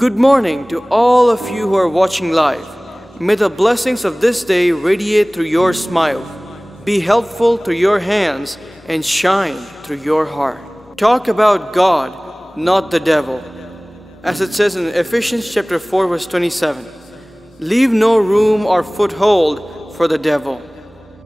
Good morning to all of you who are watching live. May the blessings of this day radiate through your smile, be helpful through your hands, and shine through your heart. Talk about God, not the devil. As it says in Ephesians chapter 4 verse 27, leave no room or foothold for the devil.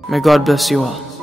May God bless you all.